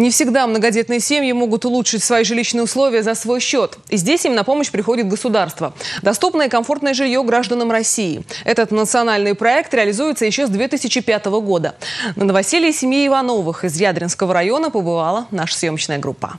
Не всегда многодетные семьи могут улучшить свои жилищные условия за свой счет. И здесь им на помощь приходит государство. Доступное и комфортное жилье гражданам России. Этот национальный проект реализуется еще с 2005 года. На новоселье семьи Ивановых из Ядринского района побывала наша съемочная группа.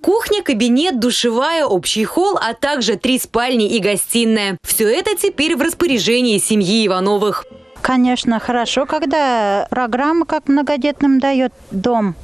Кухня, кабинет, душевая, общий холл, а также три спальни и гостиная. Все это теперь в распоряжении семьи Ивановых. Конечно, хорошо, когда программа как многодетным дает дом.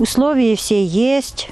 Условия все есть.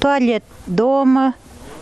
Туалет дома,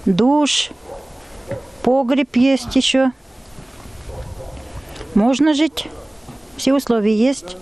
душ, погреб есть еще. Можно жить. Все условия есть.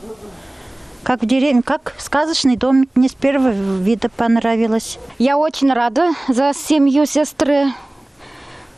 Как в деревне, как сказочный дом. Мне с первого вида понравилось. Я очень рада за семью сестры.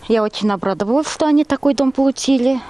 Я очень обрадовалась, что они такой дом получили.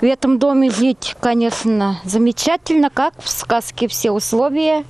В этом доме жить, конечно, замечательно, как в сказке все условия.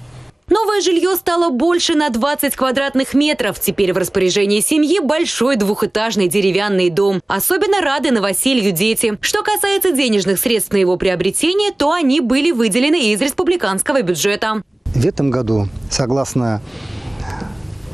Новое жилье стало больше на 20 квадратных метров. Теперь в распоряжении семьи большой двухэтажный деревянный дом. Особенно рады новоселью дети. Что касается денежных средств на его приобретение, то они были выделены из республиканского бюджета. В этом году, согласно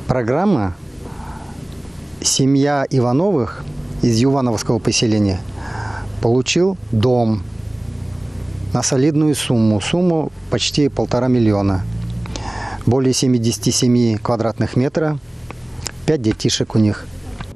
программы, семья Ивановых из Ювановского поселения – получил дом на солидную сумму, сумму почти полтора миллиона. Более 77 квадратных метров, 5 детишек у них.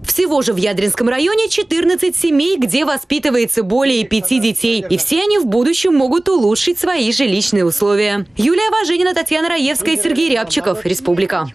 Всего же в Ядринском районе 14 семей, где воспитывается более пяти детей. И все они в будущем могут улучшить свои жилищные условия. Юлия Важенина, Татьяна Раевская, Сергей Рябчиков. Республика.